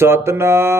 ਸਤਨਾਮ।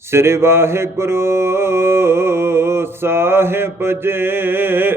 ਸ੍ਰੀ ਵਾਹਿਗੁਰੂ ਸਾਹਿਬ ਜੀ,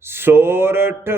ਸੋਰਠ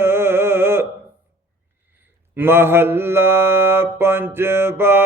ਮਹੱਲਾ ਪੰਜਵਾ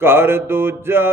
ਕਰ ਦੂਜਾ,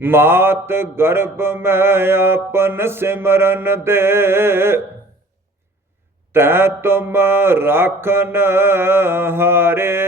ਮਾਤ ਗਰਭ ਮੈਂ ਆਪਨ ਸਿਮਰਨ ਦੇ। ਤੈ ਤੁਮ ਰਾਖਨ ਹਾਰੇ।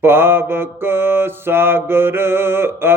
ਪਾਵਕ ਸਾਗਰ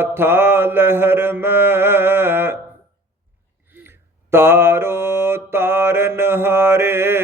ਅਥਾ ਲਹਿਰ ਮੈਂ। ਤਾਰੋ ਤਾਰਨ ਹਾਰੇ।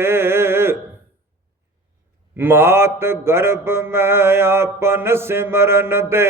ਮਾਤ ਗਰਭ ਮੈਂ ਆਪਨ ਸਿਮਰਨ ਦੇ।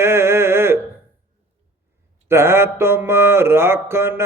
ਤੈ ਤੁਮ ਰਾਖਨ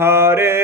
ਹਾਰੇ।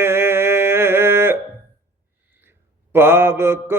ਪਾਵਕ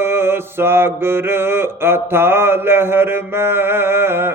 ਸਾਗਰ ਅਥਾ ਲਹਿਰ ਮੈਂ।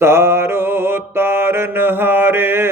ਤਾਰੋ ਤਾਰਨ ਹਾਰੇ।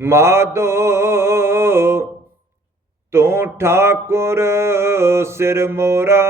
ਮਾਦੋ ਤੂੰ ਠਾਕੁਰ ਸਿਰ ਮੋਰਾ।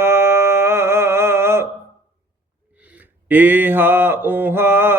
ਇਹਾ ਉਹਾ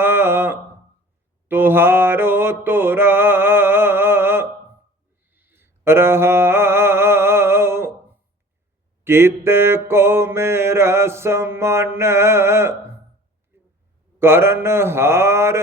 ਤੁਹਾਰੋ ਤੋਰਾ ਰਹਾਉ। ਕੀਤੇ ਕੋ ਮੇਰਾ ਸਮਨ ਕਰਨ ਹਾਰ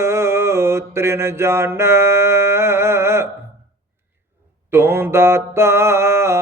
ਤ੍ਰਿਨ ਜਾਣੈ। ਤੂੰ ਦਾਤਾ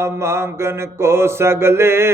ਮੰਗਨ ਕੋ ਸਗਲੇ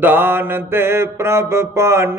ਦਾਨ ਦੇ ਪ੍ਰਭ ਪਾਨ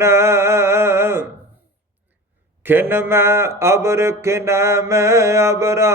ਖਿਨ ਮੈਂ ਅਬਰ, ਖਿਨ ਮੈਂ ਅਬਰਾ।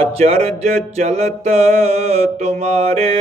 ਅਚਰਜ ਚਲਤ ਤੁਮਾਰੇ।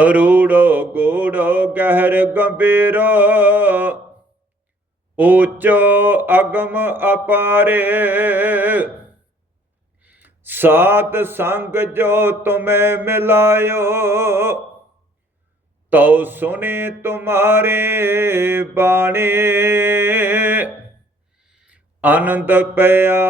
ਅਰੂੜੋ ਗੂੜੋ ਗਹਿਰ ਗੰਭੀਰੋ। ਊਚੋ ਅਗਮ ਅਪਾਰੇ। ਸਾਧ ਸੰਗ ਜੋ ਤੁਮੇ ਮਿਲਾਇਓ, ਤਉ ਸੁਨੇ ਤੁਮਾਰੇ ਬਾਣੀ। ਆਨੰਦ ਪਿਆ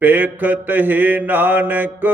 ਪੇਖਤ ਹੀ ਨਾਨਕ,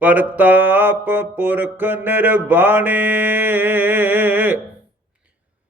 ਪ੍ਰਤਾਪ ਪੁਰਖ ਨਿਰਵਾਣੇ।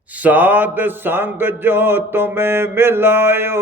ਸਾਧ ਸੰਗ ਜੋ ਤੁਮੇ ਮਿਲਾਇਓ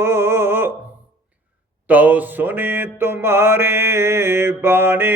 ਤਉ ਸੁਨੇ ਤੁਮਾਰੇ ਬਾਣੀ।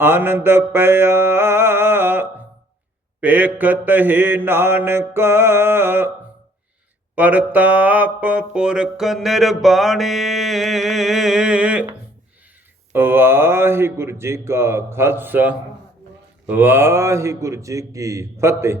ਆਨੰਦ ਪਿਆ ਪੇਖਤ ਹੀ ਨਾਨਕ, ਪ੍ਰਤਾਪ ਪੁਰਖ ਨਿਰਬਾਣੀ। ਵਾਹਿਗੁਰੂ ਜੀ ਕਾ ਖਾਲਸਾ, ਵਾਹਿਗੁਰੂ ਜੀ ਕੀ ਫਤਿਹ।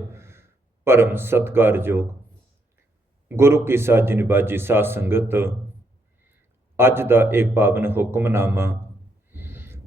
ਪਰਮ ਸਤਕਾਰਯੋਗ ਗੁਰੂ ਕੀ ਸਾਜੀ ਨਿਬਾਜੀ ਸਾਧ ਸੰਗਤ, ਅੱਜ ਦਾ ਇਹ ਪਾਵਨ ਹੁਕਮਨਾਮਾ,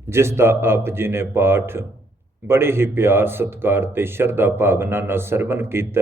ਜਿਸ ਦਾ ਆਪ ਜੀ ਨੇ ਪਾਠ ਬੜੇ ਹੀ ਪਿਆਰ, ਸਤਕਾਰ ਤੇ ਸ਼ਰਧਾ ਭਾਵਨਾ ਨਾਲ ਸਰਵਨ ਕੀਤਾ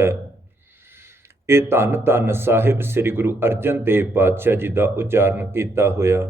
ਇਹ ਧੰਨ ਧੰਨ ਸਾਹਿਬ ਸ੍ਰੀ ਗੁਰੂ ਅਰਜਨ ਦੇਵ ਪਾਤਸ਼ਾਹ ਜੀ ਦਾ ਉਚਾਰਨ ਕੀਤਾ ਹੋਇਆ,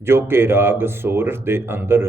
ਜੋ ਕਿ ਰਾਗ ਸੋਰਠ ਦੇ ਅੰਦਰ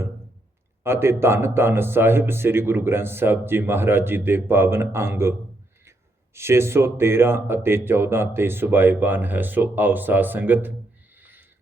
ਅਤੇ ਧੰਨ ਧੰਨ ਸਾਹਿਬ ਸ੍ਰੀ ਗੁਰੂ ਗ੍ਰੰਥ ਸਾਹਿਬ ਜੀ ਮਹਾਰਾਜ ਜੀ ਦੇ ਪਾਵਨ ਅੰਗ 613 ਅਤੇ 14 ਤੇ ਸੁਭਾਇਬਾਨ ਹੈ, ਸੋ ਆਓ ਸਾਧ ਸੰਗਤ,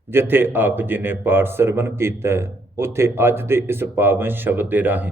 ਜਿੱਥੇ ਆਪ ਜੀ ਨੇ ਪਾਠ ਸਰਵਨ ਕੀਤਾ ਹੈ, ਉੱਥੇ ਅੱਜ ਦੇ ਇਸ ਪਾਵਨ ਸ਼ਬਦ ਦੇ ਰਾਹੀਂ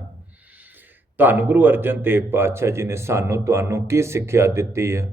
ਧੰਨ ਗੁਰੂ ਅਰਜਨ ਦੇਵ ਪਾਤਸ਼ਾਹ ਜੀ ਨੇ ਸਾਨੂੰ ਤੁਹਾਨੂੰ ਕੀ ਸਿੱਖਿਆ ਦਿੱਤੀ ਹੈ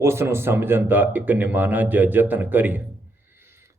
ਉਸ ਨੂੰ ਸਮਝਣ ਦਾ ਇੱਕ ਨਿਮਾਣਾ ਜਿਹਾ ਯਤਨ ਕਰੀਏ।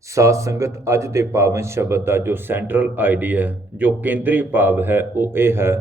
ਸਾਧ ਸੰਗਤ, ਅੱਜ ਦੇ ਪਾਵਨ ਸ਼ਬਦ ਦਾ ਜੋ ਸੈਂਟਰਲ ਆਈਡੀਆ ਜੋ ਕੇਂਦਰੀ ਭਾਵ ਹੈ, ਉਹ ਇਹ ਹੈ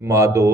ਮਾਦੋ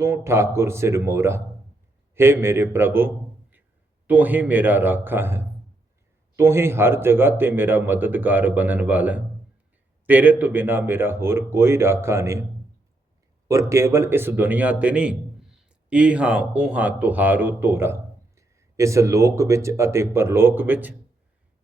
ਤੂੰ ਠਾਕੁਰ ਸਿਰ ਮੋਰਾ। हे ਮੇਰੇ ਪ੍ਰਭੂ, ਤੂੰ ਹੀ ਮੇਰਾ ਰਾਖਾ ਹੈ। ਤੂੰ ਹੀ ਹਰ ਜਗ੍ਹਾ ਤੇ ਮੇਰਾ ਮਦਦਗਾਰ ਬਣਨ ਵਾਲਾ ਹੈ। ਤੇਰੇ ਤੋਂ ਬਿਨਾ ਮੇਰਾ ਹੋਰ ਕੋਈ ਰਾਖਾ ਨਹੀਂ। ਔਰ ਕੇਵਲ ਇਸ ਦੁਨੀਆ ਤੇ ਨਹੀਂ ਇਹਾਂ ਉਹਾਂ ਤੁਹਾਰੋ ਤੋਰਾ ਇਸ ਲੋਕ ਵਿੱਚ ਅਤੇ ਪਰਲੋਕ ਵਿੱਚ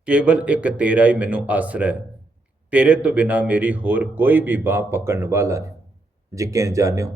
ਕੇਵਲ ਇੱਕ ਤੇਰਾ ਹੀ ਮੈਨੂੰ ਆਸਰਾ ਹੈ। ਤੇਰੇ ਤੋਂ ਬਿਨਾ ਮੇਰੀ ਹੋਰ ਕੋਈ ਵੀ ਬਾਹ ਪਕੜਨ ਵਾਲਾ ਨਹੀਂ। ਜਿਕਿਨ ਜਾਣਿਓ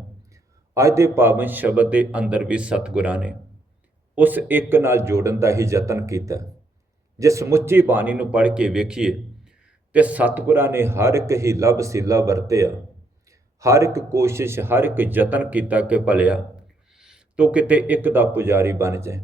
ਅੱਜ ਦੇ ਪਾਵਨ ਸ਼ਬਦ ਦੇ ਅੰਦਰ ਵੀ ਸਤਿਗੁਰਾਂ ਨੇ ਉਸ ਇੱਕ ਨਾਲ ਜੋੜਨ ਦਾ ਹੀ ਯਤਨ ਕੀਤਾ। ਜੇ ਸਮੁੱਚੀ ਬਾਣੀ ਨੂੰ ਪੜ੍ਹ ਕੇ ਵੇਖੀਏ ਤੇ ਸਤਿਗੁਰਾਂ ਨੇ ਹਰ ਇੱਕ ਹੀਲਾ ਵਸੀਲਾ ਵਰਤਿਆ, ਹਰ ਇੱਕ ਕੋਸ਼ਿਸ਼, ਹਰ ਇੱਕ ਯਤਨ ਕੀਤਾ ਕਿ ਭਲਿਆ ਤੂੰ ਕਿਤੇ ਇੱਕ ਦਾ ਪੁਜਾਰੀ ਬਣ ਜਾਏ,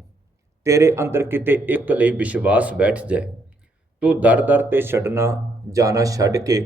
ਤੇਰੇ ਅੰਦਰ ਕਿਤੇ ਇੱਕ ਲਈ ਵਿਸ਼ਵਾਸ ਬੈਠ ਜਾਏ, ਤੂੰ ਦਰ ਦਰ ਤੇ ਛੱਡਣਾ, ਜਾਣਾ ਛੱਡ ਕੇ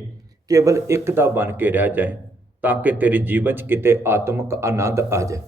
ਕੇਵਲ ਇੱਕ ਦਾ ਬਣ ਕੇ ਰਹਿ ਜਾਏ ਤਾਂ ਕਿ ਤੇਰੇ ਜੀਵਨ 'ਚ ਕਿਤੇ ਆਤਮਿਕ ਆਨੰਦ ਆ ਜਾਏ।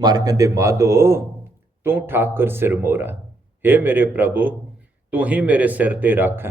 ਮਰ ਕਹਿੰਦੇ, ਮਾਧੋ, ਤੂੰ ਠਾਕੁਰ ਸਿਰ ਮੋਰਾ हे ਮੇਰੇ ਪ੍ਰਭੂ, ਤੂੰ ਹੀ ਮੇਰੇ ਸਿਰ ਤੇ ਰੱਖ।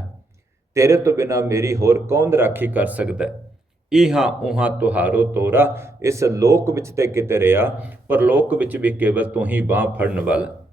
ਤੇਰੇ ਤੋਂ ਬਿਨਾ ਮੇਰੀ ਹੋਰ ਕੌਣ ਰਾਖੀ ਕਰ ਸਕਦਾ? ਹੈ? ਇਹਾਂ ਉਹਾਂ ਤੁਹਾਰੋ ਤੋਰਾ। ਇਸ ਲੋਕ ਵਿੱਚ ਤੇ ਕਿਤੇ ਰਿਆ ਪਰ ਲੋਕ ਵਿੱਚ ਵੀ ਕੇਵਲ ਤੂੰ ਹੀ ਬਾਹ ਫੜਨ ਵਾਲਾ।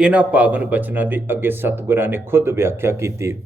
ਇਹਨਾਂ ਪਾਵਨ ਬਚਨਾਂ ਦੀ ਅੱਗੇ ਸਤਿਗੁਰਾਂ ਨੇ ਖੁਦ ਵਿਆਖਿਆ ਕੀਤੀ।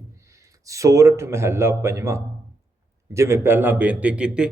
ਸੋਰਠ ਮਹਿਲਾ ਪੰਜਵਾਂ। ਜਿਵੇਂ ਪਹਿਲਾਂ ਬੇਨਤੀ ਕੀਤੀ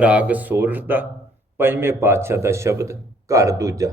ਰਾਗ ਸੋਰਠ ਦਾ, ਪੰਜਵੇਂ ਪਾਤਸ਼ਾਹ ਦਾ ਸ਼ਬਦ ਘਰ ਦੂਜਾ।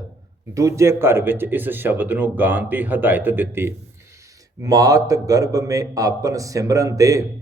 ਦੂਜੇ ਘਰ ਵਿੱਚ ਇਸ ਸ਼ਬਦ ਨੂੰ ਗਾਣ ਦੀ ਹਦਾਇਤ ਦਿੱਤੀ। ਮਾਤ ਗਰਭ ਮੇ ਆਪਨ ਸਿਮਰਨ ਦੇ,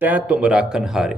ਤੈ ਤੁਮ ਰਾਖਨ ਹਾਰੇ।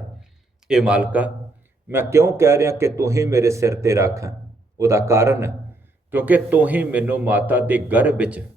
ਇਹ ਮਾਲਕਾ, ਮੈਂ ਕਿਉਂ ਕਹਿ ਰਿਹਾ ਕਿ ਤੂੰ ਹੀ ਮੇਰੇ ਸਿਰ ਤੇ ਰੱਖ? ਉਹਦਾ ਕਾਰਨ ਹੈ ਕਿਉਂਕਿ ਤੂੰ ਹੀ ਮੈਨੂੰ ਮਾਤਾ ਦੇ ਗਰਭ ਵਿੱਚ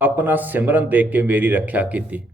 ਆਪਣਾ ਸਿਮਰਨ ਦੇ ਕੇ ਮੇਰੀ ਰੱਖਿਆ ਕੀਤੀ।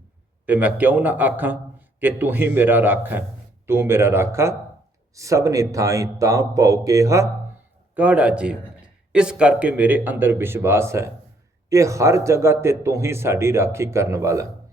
ਤੇ ਮੈਂ ਕਿਉਂ ਨਾ ਆਖਾਂ ਕਿ ਤੂੰ ਹੀ ਮੇਰਾ ਰੱਖ ਹੈ? ਤੂੰ ਮੇਰਾ ਰਾਖਾ ਸਭ ਨੇ ਥਾਈ ਤਾਂ ਭਉ ਕੇਹਾ, ਕਾੜਾ ਜੀ, ਇਸ ਕਰਕੇ ਮੇਰੇ ਅੰਦਰ ਵਿਸ਼ਵਾਸ ਹੈ ਕਿ ਹਰ ਜਗ੍ਹਾ ਤੇ ਤੂੰ ਹੀ ਸਾਡੀ ਰਾਖੀ ਕਰਨ ਵਾਲਾ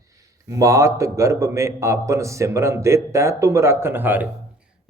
ਮਾਤ ਗਰਭ ਮੇ ਆਪਨ ਸਿਮਰਨ ਦੇ ਤੈ ਤੁਮ ਰੱਖਨ ਹਾਰੇ।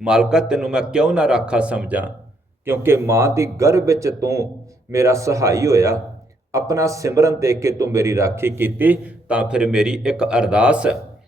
ਮਾਲਕਾ, ਤੈਨੂੰ ਮੈਂ ਕਿਉਂ ਨਾ ਰਾਖਾ ਸਮਝਾਂ? ਕਿਉਂਕਿ ਮਾਂ ਦੀ ਗਰਭ ਵਿੱਚ ਤੂੰ ਮੇਰਾ ਸਹਾਈ ਹੋਇਆ। ਆਪਣਾ ਸਿਮਰਨ ਦੇ ਕੇ ਤੂੰ ਮੇਰੀ ਰਾਖੀ ਕੀਤੀ, ਤਾਂ ਫਿਰ ਮੇਰੀ ਇੱਕ ਅਰਦਾਸ ਹੈ।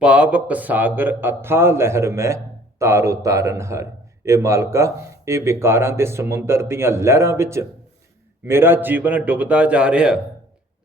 ਪਾਵਕ ਸਾਗਰ ਅਥਾ ਲਹਿਰ ਮੈਂ ਤਾਰੋ ਤਾਰਨ ਹਰ। ਇਹ ਮਾਲਕਾ, ਇਹ ਵਿਕਾਰਾਂ ਦੇ ਸਮੁੰਦਰ ਦੀਆਂ ਲਹਿਰਾਂ ਵਿੱਚ ਮੇਰਾ ਜੀਵਨ ਡੁੱਬਦਾ ਜਾ ਰਿਹਾ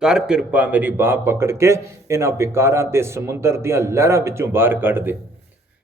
ਕਰ ਕਿਰਪਾ ਮੇਰੀ ਬਾਹ ਪਕੜ ਕੇ ਇਹਨਾਂ ਵਿਕਾਰਾਂ ਦੇ ਸਮੁੰਦਰ ਦੀਆਂ ਲਹਿਰਾਂ ਵਿੱਚੋਂ ਬਾਹਰ ਕੱਢ ਦੇ।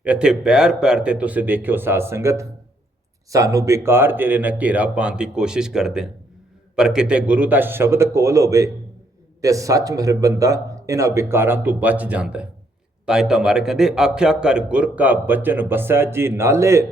ਇੱਥੇ ਪੈਰ ਪੈਰ ਤੇ ਤੁਸੀਂ ਦੇਖਿਓ ਸਾਧ ਸੰਗਤ, ਸਾਨੂੰ ਵਿਕਾਰ ਜਿਹੜੇ ਨੇ ਘੇਰਾ ਪਾਉਣ ਦੀ ਕੋਸ਼ਿਸ਼ ਕਰਦੇ ਨੇ ਪਰ ਕਿਤੇ ਗੁਰੂ ਦਾ ਸ਼ਬਦ ਕੋਲ ਹੋਵੇ ਤੇ ਸੱਚ ਮੇਰ ਬੰਦਾ ਇਹਨਾਂ ਵਿਕਾਰਾਂ ਤੋਂ ਬਚ ਜਾਂਦਾ ਹੈ। ਤਾਂ ਇਹ ਤਾਂ ਮਾਰੇ ਕਹਿੰਦੇ, ਆਖਿਆ ਕਰ ਗੁਰ ਕਾ ਬਚਨ ਬਸੈ ਜੀ ਨਾਲੇ,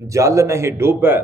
ਜਲ ਨਹੀਂ ਡੂਬੈ,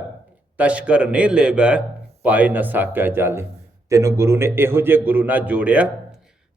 ਤਸ਼ਕਰ ਨਹੀਂ ਲੇਬੈ ਪਾਏ ਨਾ ਸਾਕੈ ਜਾਲੇ ਤੈਨੂੰ ਗੁਰੂ ਨੇ ਇਹੋ ਜਿਹੇ ਗੁਰੂ ਨਾਲ ਜੋੜਿਆ,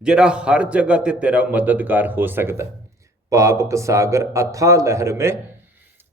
ਜਿਹੜਾ ਹਰ ਜਗ੍ਹਾ ਤੇ ਤੇਰਾ ਮਦਦਗਾਰ ਹੋ ਸਕਦਾ ਹੈ। ਪਾਪਕ ਸਾਗਰ ਅਥਾ ਲਹਿਰ ਮੇ,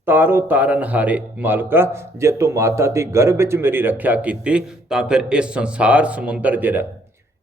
ਤਾਰੋ ਤਾਰਨ ਹਾਰੇ ਮਾਲਕਾ, ਜੇ ਤੂੰ ਮਾਤਾ ਦੀ ਗਰਭ ਵਿੱਚ ਮੇਰੀ ਰੱਖਿਆ ਕੀਤੀ, ਤਾਂ ਫਿਰ ਇਹ ਸੰਸਾਰ ਸਮੁੰਦਰ ਜਿਹੜਾ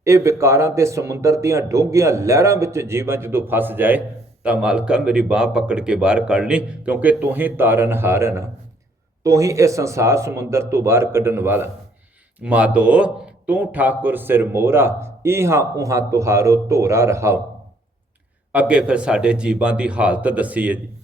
ਇਹ ਵਿਕਾਰਾਂ ਤੇ ਸਮੁੰਦਰ ਦੀਆਂ ਡੂੰਘੀਆਂ ਲਹਿਰਾਂ ਵਿੱਚ ਜੀਵਨ ਜਦੋਂ ਫਸ ਜਾਏ, ਤਾਂ ਮਾਲਕਾ ਮੇਰੀ ਬਾਹ ਪਕੜ ਕੇ ਬਾਹਰ ਕੱਢ ਲਈ, ਕਿਉਂਕਿ ਤੂੰ ਹੀ ਤਾਰਨ ਹਾਰਨ ਤੂੰ ਹੀ ਇਹ ਸੰਸਾਰ ਸਮੁੰਦਰ ਤੋਂ ਬਾਹਰ ਕੱਢਣ ਵਾਲਾ। ਮਾਦੋ ਤੂੰ ਠਾਕੁਰ ਸਿਰ ਮੋਰਾ ਇਹਾਂ ਉਹਾਂ ਤੁਹਾਰੋ ਧੋਰਾ ਰਹਾਓ। ਅੱਗੇ ਫਿਰ ਸਾਡੇ ਜੀਵਾਂ ਦੀ ਹਾਲਤ ਦੱਸੀ ਹੈ ਜੀ।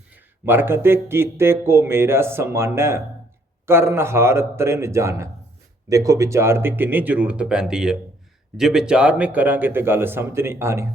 ਮਰ ਕਹਿੰਦੇ, ਕੀਤੇ ਕੋ ਮੇਰਾ ਸਮਾਨੈ ਕਰਨ ਹਾਰ ਤ੍ਰਿਨ ਜਨ। ਦੇਖੋ ਵਿਚਾਰ ਦੀ ਕਿੰਨੀ ਜ਼ਰੂਰਤ ਪੈਂਦੀ ਹੈ। ਜੇ ਵਿਚਾਰ ਨਹੀਂ ਕਰਾਂਗੇ ਤੇ ਗੱਲ ਸਮਝ ਨਹੀਂ ਆਣੀ।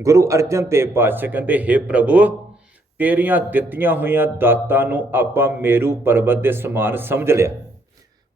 ਗੁਰੂ ਅਰਜਨ ਦੇਵ ਪਾਤਸ਼ਾਹ ਕਹਿੰਦੇ हे ਪ੍ਰਭੂ, ਤੇਰੀਆਂ ਦਿੱਤੀਆਂ ਹੋਈਆਂ ਦਾਤਾਂ ਨੂੰ ਆਪਾਂ ਮੇਰੂ ਪਰਬਤ ਦੇ ਸਮਾਨ ਸਮਝ ਲਿਆ।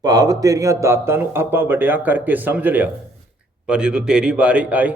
ਭਾਵ ਤੇਰੀਆਂ ਦਾਤਾਂ ਨੂੰ ਆਪਾਂ ਵੱਡਿਆ ਕਰਕੇ ਸਮਝ ਲਿਆ। ਪਰ ਜਦੋਂ ਤੇਰੀ ਵਾਰੀ ਆਈ,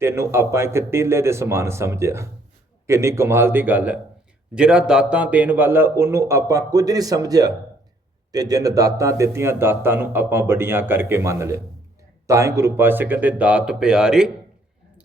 ਤੈਨੂੰ ਆਪਾਂ ਇੱਕ ਤੀਲੇ ਦੇ ਸਮਾਨ ਸਮਝਿਆ। ਕਿੰਨੀ ਕਮਾਲ ਦੀ ਗੱਲ ਹੈ। ਜਿਹੜਾ ਦਾਤਾਂ ਦੇਣ ਵਾਲਾ, ਉਹਨੂੰ ਆਪਾਂ ਕੁਝ ਨਹੀਂ ਸਮਝਿਆ ਤੇ ਜਿੰਨ ਦਾਤਾਂ ਦਿੱਤੀਆਂ ਦਾਤਾਂ ਨੂੰ ਆਪਾਂ ਵੱਡੀਆਂ ਕਰਕੇ ਮੰਨ ਲਿਆ। ਤਾਂ ਹੀ ਗੁਰੂ ਪਾਤਸ਼ਾਹ ਕਹਿੰਦੇ, ਦਾਤ ਪਿਆਰੀ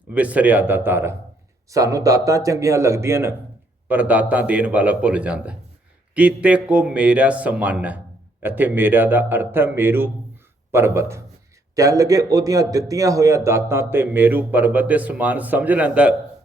ਵਿਸਰਿਆ ਦਾ ਤਾਰਾ। ਸਾਨੂੰ ਦਾਤਾਂ ਚੰਗੀਆਂ ਲੱਗਦੀਆਂ ਨੇ, ਪਰ ਦਾਤਾਂ ਦੇਣ ਵਾਲਾ ਭੁੱਲ ਜਾਂਦਾ ਕੀਤੇ ਕੋ ਮੇਰਾ ਸਮਾਨ ਹੈ। ਇੱਥੇ ਮੇਰਾ ਦਾ ਅਰਥ ਹੈ ਮੇਰੂ ਪਰਬਤ। ਕਹਿਣ ਲੱਗੇ, ਉਹਦੀਆਂ ਦਿੱਤੀਆਂ ਹੋਈਆਂ ਦਾਤਾਂ ਤੇ ਮੇਰੂ ਪਰਬਤ ਦੇ ਸਮਾਨ ਸਮਝ ਲੈਂਦਾ ਹੈ।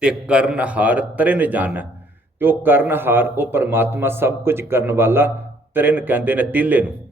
ਤੇ ਕਰਨਹਾਰ ਤ੍ਰਿਨ ਜਾਣ ਤੇ ਉਹ ਕਰਨਹਾਰ, ਉਹ ਪਰਮਾਤਮਾ ਸਭ ਕੁਝ ਕਰਨ ਵਾਲਾ ਤ੍ਰਿਨ ਕਹਿੰਦੇ ਨੇ ਤੀਲੇ ਨੂੰ।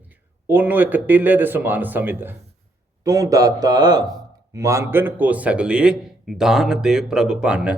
ਉਹਨੂੰ ਇੱਕ ਤੀਲੇ ਦੇ ਸਮਾਨ ਸਮਝਦਾ ਤੂੰ ਦਾਤਾ, ਮੰਗਨ ਕੋ ਸਗਲੀ ਦਾਨ ਦੇ ਪ੍ਰਭ ਭੰਨ।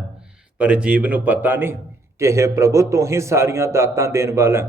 ਪਰ ਜੀਵ ਨੂੰ ਪਤਾ ਨਹੀਂ ਕਿ ਹੈ ਪ੍ਰਭੂ, ਤੂੰ ਹੀ ਸਾਰੀਆਂ ਦਾਤਾਂ ਦੇਣ ਵਾਲਾ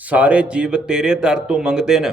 ਸਾਰੇ ਜੀਵ ਤੇਰੇ ਦਰ ਤੋਂ ਮੰਗਦੇ ਨੇ,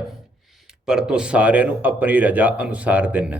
ਪਰ ਤੂੰ ਸਾਰਿਆਂ ਨੂੰ ਆਪਣੀ ਰਜ਼ਾ ਅਨੁਸਾਰ ਦਿੰਨਾ।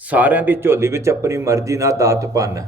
ਸਾਰਿਆਂ ਦੀ ਝੋਲੀ ਵਿੱਚ ਆਪਣੀ ਮਰਜ਼ੀ ਨਾਲ ਦਾਤ ਪਾਣਾ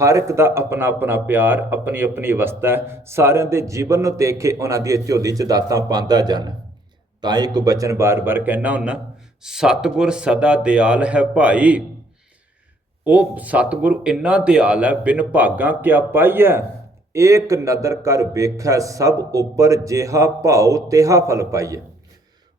ਹਰ ਇੱਕ ਦਾ ਆਪਣਾ ਆਪਣਾ ਪਿਆਰ, ਆਪਣੀ ਆਪਣੀ ਅਵਸਥਾ ਸਾਰਿਆਂ ਦੇ ਜੀਵਨ ਨੂੰ ਦੇਖ ਕੇ ਉਹਨਾਂ ਦੀ ਝੋਲੀ 'ਚ ਦਾਤਾਂ ਪਾਉਂਦਾ ਜਾਣਾ। ਤਾਂ ਇੱਕ ਬਚਨ ਬਾਰ-ਬਾਰ ਕਹਿਣਾ ਹੁੰਨਾ ਸਤਿਗੁਰ ਸਦਾ ਦਿਆਲ ਹੈ ਭਾਈ। ਉਹ ਸਤਿਗੁਰੂ ਇੰਨਾ ਦਿਆਲ ਹੈ, ਬਿਨ ਭਾਗਾ ਕਿਆ ਪਾਈਐ? ਏਕ ਨਦਰ ਕਰ ਵੇਖੈ, ਸਭ ਉੱਪਰ ਜਿਹਾ ਭਾਉ ਤਿਹਾ ਫਲ ਪਾਈਐ।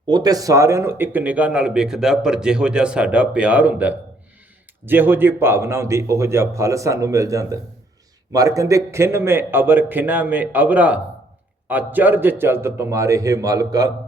ਉਹ ਤੇ ਸਾਰਿਆਂ ਨੂੰ ਇੱਕ ਨਿਗਾਹ ਨਾਲ ਵੇਖਦਾ ਪਰ ਜਿਹੋ ਜਿਹਾ ਸਾਡਾ ਪਿਆਰ ਹੁੰਦਾ ਜਿਹੋ ਜਿਹੀ ਭਾਵਨਾ ਹੁੰਦੀ, ਉਹੋ ਜਿਹਾ ਫਲ ਸਾਨੂੰ ਮਿਲ ਜਾਂਦਾ ਮਾਰ ਕਹਿੰਦੇ, ਖਿਨ ਮੇ ਅਵਰ, ਖਿਨਾ ਮੇ ਅਵਰਾ, ਆਚਰਜ ਚਲਤ ਤੁਮਾਰੇ ਹੈ ਮਾਲਕਾ।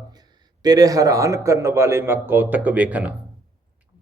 ਤੇਰੇ ਹੈਰਾਨ ਕਰਨ ਵਾਲੇ ਮੈਂ ਕੌਤਕ ਵੇਖਣਾ।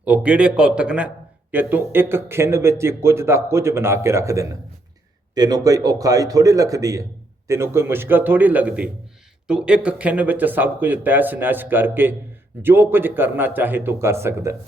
ਉਹ ਕਿਹੜੇ ਕੌਤਕ ਨੇ? ਕਿ ਤੂੰ ਇੱਕ ਖਿੰਨ ਵਿੱਚ ਹੀ ਕੁਝ ਦਾ ਕੁਝ ਬਣਾ ਕੇ ਰੱਖ ਦੇਣਾ। ਤੈਨੂੰ ਕੋਈ ਔਖਾਈ ਥੋੜੀ ਲੱਗਦੀ ਹੈ ਤੈਨੂੰ ਕੋਈ ਮੁਸ਼ਕਲ ਥੋੜੀ ਲੱਗਦੀ। ਤੂੰ ਇੱਕ ਖਿੰਨ ਵਿੱਚ ਸਭ ਕੁਝ ਤੈਸ਼ ਨੈਸ਼ ਕਰਕੇ ਜੋ ਕੁਝ ਕਰਨਾ ਚਾਹੇ ਤੂੰ ਕਰ ਸਕਦਾ।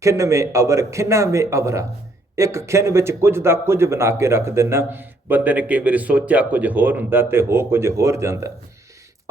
ਖਿੰਨ ਮੇ ਅਵਰ ਖਿੰਨਾ ਮੇ ਅਵਰਾ। ਇੱਕ ਖਿੰਨ ਵਿੱਚ ਕੁਝ ਦਾ ਕੁਝ ਬਣਾ ਕੇ ਰੱਖ ਦੇਣਾ। ਬੰਦੇ ਨੇ ਕਈ ਵਾਰੀ ਸੋਚਿਆ ਕੁਝ ਹੋਰ ਹੁੰਦਾ ਤੇ ਹੋ ਕੁਝ ਹੋਰ ਜਾਂਦਾ।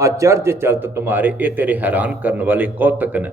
ਅਚਰਜ ਚਲਤ ਤੁਮਾਰੇ, ਇਹ ਤੇਰੇ ਹੈਰਾਨ ਕਰਨ ਵਾਲੇ ਕੌਤਕ ਨੇ।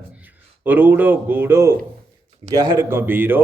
ਰੂੜੋ ਗੂੜੋ, ਗਹਿਰ ਗੰਭੀਰੋ,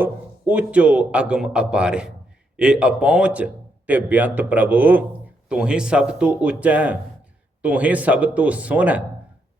ਉੱਚੋ ਅਗਮ ਅਪਾਰੇ। ਇਹ ਅਪਹੁੰਚ ਤੇ ਬੇਅੰਤ ਪ੍ਰਭੂ, ਤੂੰ ਹੀ ਸਭ ਤੋਂ ਉੱਚਾ ਹੈ, ਤੂੰ ਹੀ ਸਭ ਤੋਂ ਸੋਹਣਾ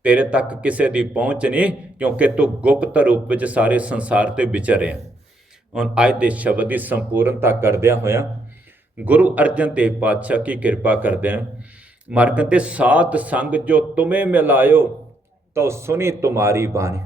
ਤੇਰੇ ਤੱਕ ਕਿਸੇ ਦੀ ਪਹੁੰਚ ਨਹੀਂ, ਕਿਉਂਕਿ ਤੂੰ ਗੁਪਤ ਰੂਪ ਵਿੱਚ ਸਾਰੇ ਸੰਸਾਰ ਤੇ ਵਿਚਰਿਆ ਹੁਣ ਅੱਜ ਦੇ ਸ਼ਬਦ ਦੀ ਸੰਪੂਰਨਤਾ ਕਰਦਿਆਂ ਹੋਇਆਂ ਗੁਰੂ ਅਰਜਨ ਦੇਵ ਪਾਤਸ਼ਾਹ ਕੀ ਕਿਰਪਾ ਕਰਦੇ ਹਨ? ਮਾਰਗਨ ਤੇ ਸਾਧ ਸੰਗ ਜੋ ਤੁਮੇ ਮਿਲਾਇਓ ਤੋ ਸੁਣੀ ਤੁਮਾਰੀ ਬਾਣੀ।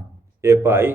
ਇਹ ਭਾਈ,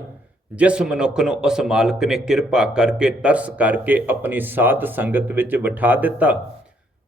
ਜਿਸ ਮਨੁੱਖ ਨੂੰ ਉਸ ਮਾਲਕ ਨੇ ਕਿਰਪਾ ਕਰਕੇ, ਤਰਸ ਕਰਕੇ ਆਪਣੀ ਸਾਧ ਸੰਗਤ ਵਿੱਚ ਬਿਠਾ ਦਿੱਤਾ,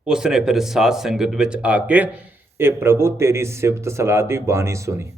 ਉਸਨੇ ਫਿਰ ਸਾਧ ਸੰਗਤ ਵਿੱਚ ਆ ਕੇ ਇਹ ਪ੍ਰਭੂ ਤੇਰੀ ਸਿਫਤ ਸਲਾਹ ਦੀ ਬਾਣੀ ਸੁਣੀ।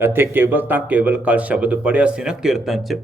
ਇੱਥੇ ਕੇਵਲ ਤਾਂ ਕੇਵਲ ਕੱਲ ਸ਼ਬਦ ਪੜਿਆ ਸੀ ਨਾ ਕੀਰਤਨ ਚ,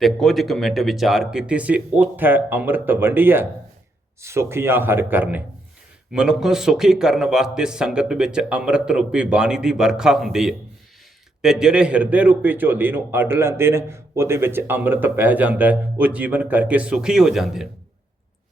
ਤੇ ਕੁਝ ਕੁ ਮਿੰਟ ਵਿਚਾਰ ਕੀਤੀ ਸੀ, ਉਥੈ ਅੰਮ੍ਰਿਤ ਵੰਡਿਆ ਸੁਖੀਆਂ ਹਰ ਕਰਨੇ। ਮਨੁੱਖ ਨੂੰ ਸੁਖੀ ਕਰਨ ਵਾਸਤੇ ਸੰਗਤ ਵਿੱਚ ਅੰਮ੍ਰਿਤ ਰੂਪੀ ਬਾਣੀ ਦੀ ਵਰਖਾ ਹੁੰਦੀ ਹੈ। ਤੇ ਜਿਹੜੇ ਹਿਰਦੇ ਰੂਪੀ ਝੋਲੀ ਨੂੰ ਅੱਡ ਲੈਂਦੇ ਨੇ, ਉਹਦੇ ਵਿੱਚ ਅੰਮ੍ਰਿਤ ਪੈ ਜਾਂਦਾ ਹੈ, ਉਹ ਜੀਵਨ ਕਰਕੇ ਸੁਖੀ ਹੋ ਜਾਂਦੇ ਨੇ।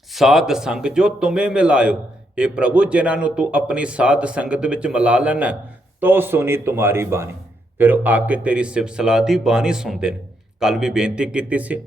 ਸਾਧ ਸੰਗ ਜੋ ਤੁਮੇ ਮਿਲਾਇਓ, ਇਹ ਪ੍ਰਭੂ ਜਿਨ੍ਹਾਂ ਨੂੰ ਤੂੰ ਆਪਣੀ ਸਾਧ ਸੰਗਤ ਵਿੱਚ ਮਿਲਾ ਲੈਣਾ ਤੋ ਸੁਣੀ ਤੁਮਾਰੀ ਬਾਣੀ। ਫਿਰ ਉਹ ਆ ਕੇ ਤੇਰੀ ਸਿਫਤ ਦੀ ਬਾਣੀ ਸੁਣਦੇ ਨੇ। ਕੱਲ ਵੀ ਬੇਨਤੀ ਕੀਤੀ ਸੀ,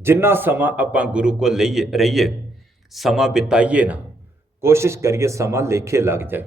ਜਿੰਨਾ ਸਮਾਂ ਆਪਾਂ ਗੁਰੂ ਕੋਲ ਲਈਏ, ਰਹੀਏ, ਸਮਾਂ ਬਿਤਾਈਏ ਨਾ ਕੋਸ਼ਿਸ਼ ਕਰੀਏ ਸਮਾਂ ਲੇਖੇ ਲੱਗ ਜਾਏ।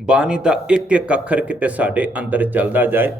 ਬਾਣੀ ਦਾ ਇੱਕ ਇੱਕ ਅੱਖਰ ਕਿਤੇ ਸਾਡੇ ਅੰਦਰ ਚੱਲਦਾ ਜਾਏ,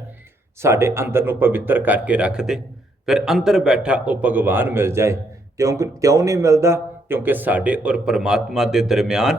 ਸਾਡੇ ਅੰਦਰ ਨੂੰ ਪਵਿੱਤਰ ਕਰਕੇ ਰੱਖ ਦੇ, ਫਿਰ ਅੰਦਰ ਬੈਠਾ ਉਹ ਭਗਵਾਨ ਮਿਲ ਜਾਏ। ਕਿਉਂ ਕਿਉਂ ਨਹੀਂ ਮਿਲਦਾ? ਕਿਉਂਕਿ ਸਾਡੇ ਔਰ ਪਰਮਾਤਮਾ ਦੇ ਦਰਮਿਆਨ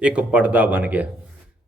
ਇੱਕ ਪਰਦਾ ਬਣ ਗਿਆ।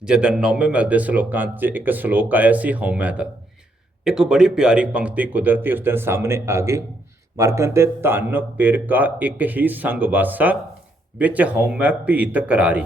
ਜਦੋਂ ਨੌਵੇਂ ਮਿਲਦੇ ਸ਼ਲੋਕਾਂ 'ਚ ਇੱਕ ਸ਼ਲੋਕ ਆਇਆ ਸੀ ਹਉਮੈ ਦਾ ਇੱਕ ਬੜੀ ਪਿਆਰੀ ਪੰਕਤੀ ਕੁਦਰਤੀ ਉਸ ਦਿਨ ਸਾਹਮਣੇ ਆ ਗਈ। ਮਰਕਨ ਤੇ ਧਨ ਪਿਰ ਕਾ ਇੱਕ ਹੀ ਸੰਗ ਵਾਸਾ ਵਿੱਚ ਹਉਮੈ ਭੀਤ ਕਰਾਰੀ।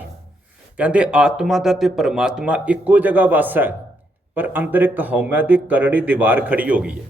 ਕਹਿੰਦੇ, ਆਤਮਾ ਦਾ ਤੇ ਪਰਮਾਤਮਾ ਇੱਕੋ ਜਗ੍ਹਾ ਵਾਸਾ ਹੈ, ਪਰ ਅੰਦਰ ਇੱਕ ਹਉਮੈ ਦੀ ਕਰੜੀ ਦੀਵਾਰ ਖੜੀ ਹੋ ਗਈ ਹੈ।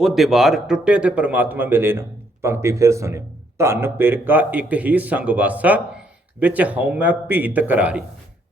ਉਹ ਦੀਵਾਰ ਟੁੱਟੇ ਤੇ ਪਰਮਾਤਮਾ ਮਿਲੇ ਨਾ। ਪੰਕਤੀ ਫਿਰ ਸੁਣਿਓ। ਧਨ ਪਿਰਕਾ ਇੱਕ ਹੀ ਸੰਗ ਵਾਸਾ, ਵਿੱਚ ਹਉਮੈ ਭੀਤ ਕਰਾਰੀ।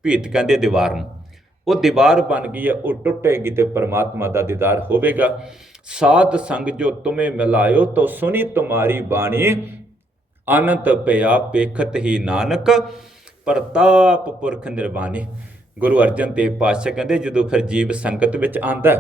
ਭੀਤ ਕਹਿੰਦੇ ਦੀਵਾਰ ਨੂੰ। ਉਹ ਦੀਵਾਰ ਬਣ ਗਈ ਹੈ, ਉਹ ਟੁੱਟੇਗੀ ਤੇ ਪਰਮਾਤਮਾ ਦਾ ਦੀਦਾਰ ਹੋਵੇਗਾ। ਸਾਧ ਸੰਗ ਜੋ ਤੁਮੇ ਮਿਲਾਇਓ, ਤੋ ਸੁਣੀ ਤੁਮਾਰੀ ਬਾਣੀ। ਅਨੰਤ ਪਿਆ ਪੇਖਤ ਹੀ ਨਾਨਕ ਪ੍ਰਤਾਪ ਪੁਰਖ ਨਿਰਵਾਣੀ। ਗੁਰੂ ਅਰਜਨ ਦੇਵ ਪਾਤਸ਼ਾਹ ਕਹਿੰਦੇ, ਜਦੋਂ ਫਿਰ ਜੀਵ ਸੰਗਤ ਵਿੱਚ ਆਂਦਾ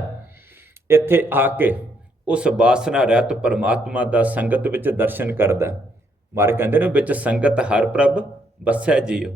ਇੱਥੇ ਆ ਕੇ ਉਸ ਬਾਸਨਾ ਰਹਿਤ ਪਰਮਾਤਮਾ ਦਾ ਸੰਗਤ ਵਿੱਚ ਦਰਸ਼ਨ ਕਰਦਾ ਮਾਰ ਕਹਿੰਦੇ ਨੇ, ਵਿੱਚ ਸੰਗਤ ਹਰ ਪ੍ਰਭ ਬਸੈ ਜੀਉ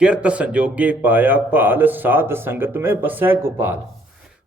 ਕਿਰਤ ਸੰਜੋਗੀ ਪਾਇਆ ਭਾਲ, ਸਾਧ ਸੰਗਤ ਮੇ ਬਸੈ ਗੋਪਾਲ।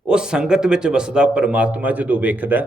ਉਹ ਸੰਗਤ ਵਿੱਚ ਵਸਦਾ ਪਰਮਾਤਮਾ ਜਦੋਂ ਵੇਖਦਾ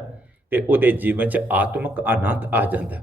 ਤੇ ਉਹਦੇ ਜੀਵਨ 'ਚ ਆਤਮਿਕ ਆਨੰਦ ਆ ਜਾਂਦਾ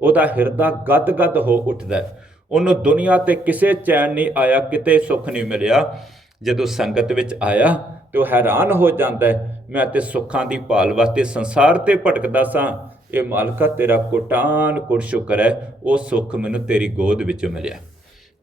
ਉਹਦਾ ਹਿਰਦਾ ਗੱਦ ਗੱਦ ਹੋ ਉੱਠਦਾ ਉਹਨੂੰ ਦੁਨੀਆ ਤੇ ਕਿਸੇ ਚੈਨ ਨਹੀਂ ਆਇਆ, ਕਿਤੇ ਸੁੱਖ ਨਹੀਂ ਮਿਲਿਆ। ਜਦੋਂ ਸੰਗਤ ਵਿੱਚ ਆਇਆ ਤੇ ਉਹ ਹੈਰਾਨ ਹੋ ਜਾਂਦਾ ਮੈਂ ਤੇ ਸੁੱਖਾਂ ਦੀ ਭਾਲ ਵਾਸਤੇ ਸੰਸਾਰ ਤੇ ਭਟਕਦਾ ਸਾਂ। ਇਹ ਮਾਲਕਾ ਤੇਰਾ ਕੋਟਾਨ ਕੋਟ ਸ਼ੁਕਰ ਹੈ, ਉਹ ਸੁੱਖ ਮੈਨੂੰ ਤੇਰੀ ਗੋਦ ਵਿੱਚ ਮਿਲਿਆ।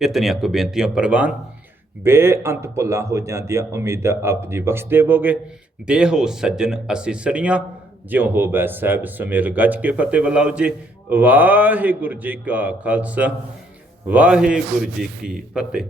ਇਤਨੀਆਂ ਕੁ ਬੇਨਤੀਆਂ ਪ੍ਰਵਾਨ, ਬੇਅੰਤ ਭੁੱਲਾਂ ਹੋ ਜਾਂਦੀਆਂ, ਉਮੀਦਾਂ ਆਪ ਜੀ ਬਖਸ਼ ਦੇਵੋਗੇ। ਦੇਹੋ ਸੱਜਣ ਅਸੀਂ ਸੜੀਆਂ ਜਿਉ ਹੋ ਬੈ ਸਾਹਿਬ ਸੁਮੇਲ ਗੱਜ ਕੇ ਫਤਿਹ ਬੁਲਾਓ ਜੀ। ਵਾਹਿਗੁਰੂ ਜੀ ਕਾ ਖਾਲਸਾ, ਵਾਹਿਗੁਰੂ ਜੀ ਕੀ ਫਤਿਹ।